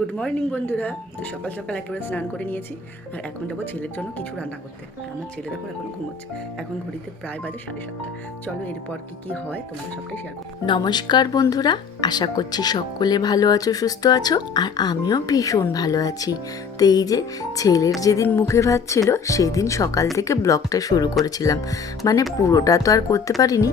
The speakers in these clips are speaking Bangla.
গুড মর্নিং বন্ধুরা। তো সকাল সকাল একেবারে স্নান করে নিয়েছি। আর এখন যাব ছেলের জন্য কিছু রান্না করতে। আমার ছেলে দেখো এখন ঘুমোচ্ছে। এখন ঘড়িতে প্রায় বাজে সাড়ে সাতটা। চলো এরপর কি কি হয় তোমরা সবটাই শেয়ার করো। নমস্কার বন্ধুরা। আশা করছি সকলে ভালো আছো, সুস্থ আছো। আর আমিও ভীষণ ভালো আছি। তো এই যে ছেলের যেদিন মুখে ভাত ছিল, সেদিন সকাল থেকে ব্লগটা শুরু করেছিলাম। মানে পুরোটা তো আর করতে পারিনি,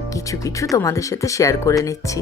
কিছু কিছু তোমাদের সাথে শেয়ার করে নিচ্ছি।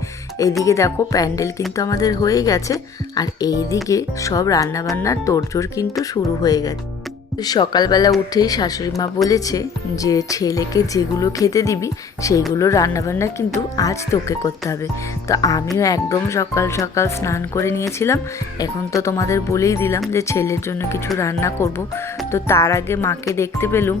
এইদিকে দেখো প্যান্ডেল কিন্তু আমাদের হয়ে গেছে, আর এইদিকে সব রান্নাবান্নার তোড়জোড় কিন্তু শুরু হয়ে গেছে। সকালবেলা উঠেই শাশুড়ি মা বলেছে যে, ছেলেকে যেগুলো খেতে দিবি, সেইগুলো রান্নাবান্না কিন্তু আজ তোকে করতে হবে। তো আমিও একদম সকাল সকাল স্নান করে নিয়েছিলাম। এখন তো তোমাদের বলেই দিলাম যে, ছেলের জন্য কিছু রান্না করব। তো তার আগে মাকে দেখতে পেলুম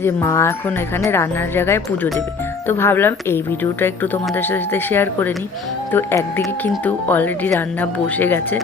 যে, মা এখন এখানে রান্নার জায়গায় পুজো দেবে। তো ভাবলাম এই ভিডিওটা একটু তোমাদের সাথে শেয়ার করে নিই। তো একদিকে কিন্তু অলরেডি রান্না বসে গেছে,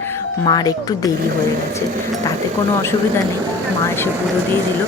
মার একটু দেরি হয়ে গেছে, তাতে কোনো অসুবিধা নেই। মা এসে পুজো দিয়ে দিল।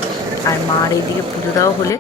আর মার এইদিকে পুজো দেওয়া হলে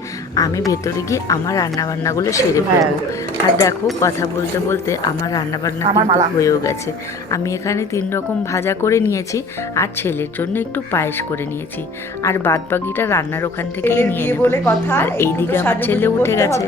আমি ভেতরে গিয়ে আমার রান্নাবান্নাগুলো সেরে ফেলব। আর দেখো কথা বলতে বলতে আমার রান্নাবান্না কিন্তু। হয়েও গেছে। আমি এখানে তিন রকম ভাজা করে নিয়েছি আর ছেলের জন্য একটু পায়েস করে নিয়েছি। আর বাদ বাকিটা রান্নার ওখান থেকেই ছেলের নিয়ে বলে কথা আর এইদিকে আমার ছেলে উঠে গেছে।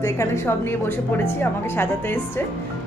তো এখানে সব নিয়ে বসে পড়েছি আমাকে সাজাতে এসছে।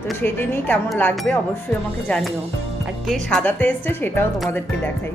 তো সেটি নিয়ে কেমন লাগবে অবশ্যই আমাকে জানিও। আর কে সাজাতে এসছে সেটাও তোমাদেরকে দেখাই।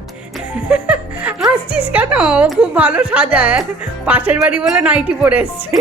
হাসছিস কেন? ও খুব ভালো সাজায়। পাশের বাড়ি বলে নাইটি পরে এসছে।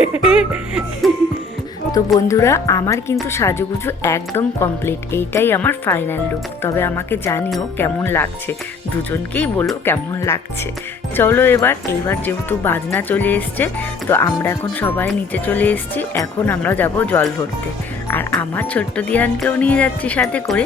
তো বন্ধুরা, আমার কিন্তু সাজুগুজু একদম কমপ্লিট এইটাই আমার ফাইনাল লুক তবে আমাকে জানিও কেমন লাগছে। দুজনকেই বলো কেমন লাগছে। চলো এবার, এইবার যেহেতু বাজনা চলে এসছে, তো আমরা এখন সবাই নিচে চলে এসেছি। এখন আমরা যাব জল ভরতে। আর আমার ছোট্ট দিহানকেও নিয়ে যাচ্ছি সাথে করে।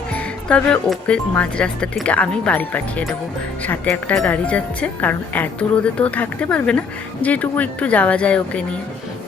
তবে ওকে মাঝ রাস্তা থেকে আমি বাড়ি পাঠিয়ে দেবো। সাথে একটা গাড়ি যাচ্ছে, কারণ এত রোদে তো থাকতে পারবে না। যেটুকু একটু যাওয়া যায় ওকে নিয়ে।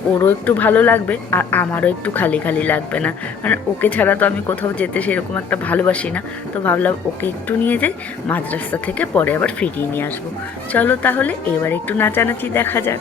ওরও একটু ভালো লাগবে আর আমারও একটু খালি খালি লাগবে না। মানে ওকে ছাড়া তো আমি কোথাও যেতে সেরকম একটা ভালোবাসি না। তো ভাবলাম ওকে একটু নিয়ে যাই মাঝ রাস্তা থেকে পরে আবার ফিরিয়ে নিয়ে আসব। চলো তাহলে এবার একটু নাচানাচি দেখা যাক।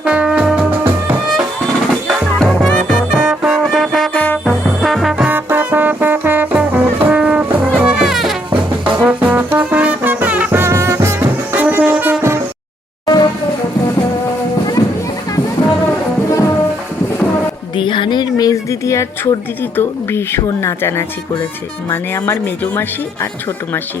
দিহানের মেজ দিদি আর ছোট দিদি তো ভীষণ নাচানাচি করেছে। মানে আমার মেজো মাসি আর ছোট মাসি।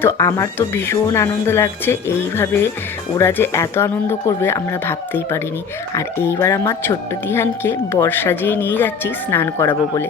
তো আমার তো ভীষণ আনন্দ লাগছে। এইভাবে ওরা যে এত আনন্দ করবে আমরা ভাবতেই পারিনি। আর এইবার আমার ছোট্ট দিহানকে বর সাজিয়ে নিয়ে যাচ্ছি স্নান করাবো বলে।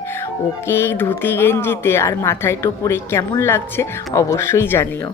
ওকে এই ধুতি, গেঞ্জিতে আর মাথায় টোপরে কেমন লাগছে অবশ্যই জানিও।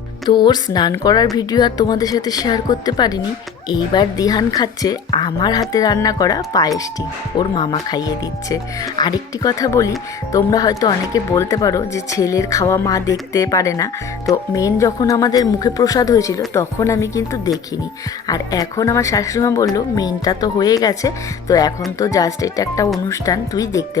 তো ওর স্নান করার ভিডিও আর তোমাদের সাথে শেয়ার করতে পারিনি। এইবার দিহান খাচ্ছে আমার হাতে রান্না করা পায়েসটি। ওর মামা খাইয়ে দিচ্ছে। আরেকটি কথা বলি, তোমরা হয়তো অনেকে বলতে পারো যে ছেলের খাওয়া মা দেখতে পারে না। তো মেন যখন আমাদের মুখে প্রসাদ হয়েছিল, তখন আমি কিন্তু দেখিনি। আর এখন আমার শাশুড়িমা বলল, মেনটা তো হয়ে গেছে, তো এখন তো জাস্ট এটা একটা অনুষ্ঠান, তুই দেখতে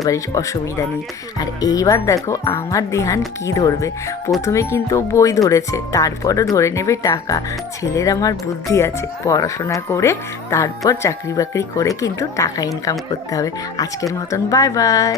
পারিস, অসুবিধা নেই। আর এইবার দেখো আমার দিহান কি ধরবে। প্রথমে কিন্তু বই ধরেছে তারপরে ধরে নেবে টাকা। ছেলের আমার বুদ্ধি আছে পড়াশোনা করে তারপর চাকরি বাকরি করে কিন্তু টাকা ইনকাম করতে হবে। আজকের মতন বাই বাই